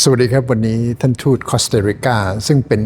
สวัสดีครับ วันนี้ท่านทูตคอสตาริกา ซึ่งเป็น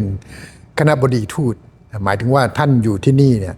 คณะบดีทูต หมายถึงว่าท่านอยู่ที่นี่เนี่ย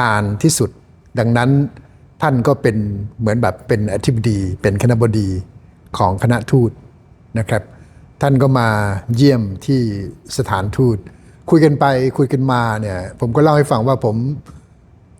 นานที่สุด ดังนั้นท่านก็เป็นเหมือนแบบเป็นอธิบดี เป็นคณะบดีของคณะทูตนะครับ ท่านก็มาเยี่ยมที่สถานทูต คุยกันไปคุยกันมาเนี่ยผมก็เล่าให้ฟังว่าผม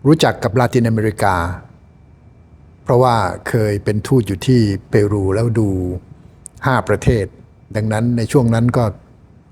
รู้จักกับลาตินอเมริกา เพราะว่าเคยเป็นทูตอยู่ที่เปรูแล้วดู 5 ประเทศ ดังนั้นในช่วงนั้นก็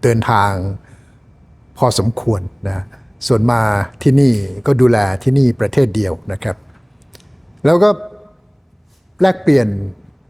เดินทางพอสมควรนะส่วนมาที่นี่ก็ดูแลที่นี่ประเทศเดียวนะครับ แล้วก็แลกเปลี่ยน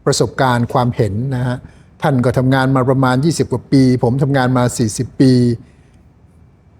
ประสบการณ์ความเห็นนะฮะท่านก็ทำงานมาประมาณ 20 กว่าปี ผมทำงานมา 40 ปี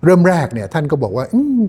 เริ่มแรกเนี่ยท่านก็บอกว่า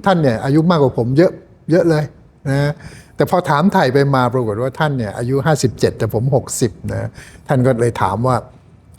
ท่านเนี่ยอายุมากกว่าผมเยอะเยอะเลยนะแต่พอถามถ่ายไปมาปรากฏว่าท่านเนี่ยอายุ 57 แต่ผม 60นะท่านก็เลยถามว่า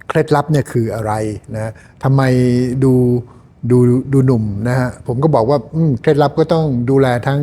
เคล็ดลับเนี่ยคืออะไรนะทำไมดูดูดูหนุ่มนะฮะผมก็บอกว่าเคล็ดลับก็ต้องดูแลทั้ง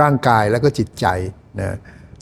ร่างกายแล้วก็จิตใจนะ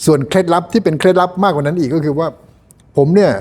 ส่วนเคล็ดลับที่เป็นเคล็ดลับมากกว่านั้นอีกก็คือว่า ผมเนี่ย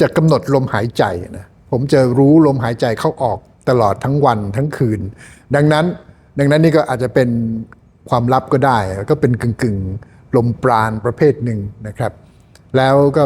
จะกำหนดลมหายใจนะผมจะรู้ลมหายใจเข้าออกตลอดทั้งวันทั้งคืน ดังนั้น ดังนั้นนี่ก็อาจจะเป็นความลับก็ได้ ก็เป็นกึ่งกึ่งๆลมปราณประเภทหนึ่งนะครับ แล้วก็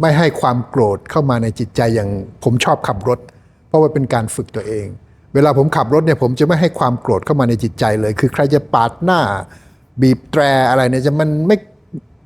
ไม่ให้ความโกรธเข้ามาในจิตใจอย่างผมชอบขับรถ เพราะว่าเป็นการฝึกตัวเอง เวลาผมขับรถเนี่ยผมจะไม่ให้ความโกรธเข้ามาในจิตใจเลย คือใครจะปาดหน้า บีบแตรอะไรเนี่ยจะมันไม่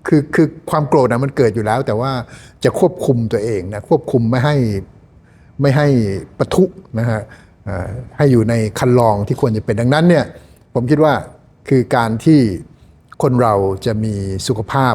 คือคือความโกรธนะมันเกิดอยู่แล้ว แต่ว่าจะควบคุมตัวเองนะควบคุมไม่ให้ไม่ให้ปะทุนะฮะให้อยู่ในคันลองที่ควรจะเป็นดังนั้นเนี่ยผมคิดว่าคือการที่คนเราจะมีสุขภาพ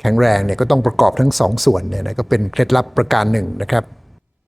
แข็งแรงเนี่ยก็ต้องประกอบทั้งสองส่วนเนี่ยนะก็เป็นเคล็ดลับประการหนึ่งนะครับ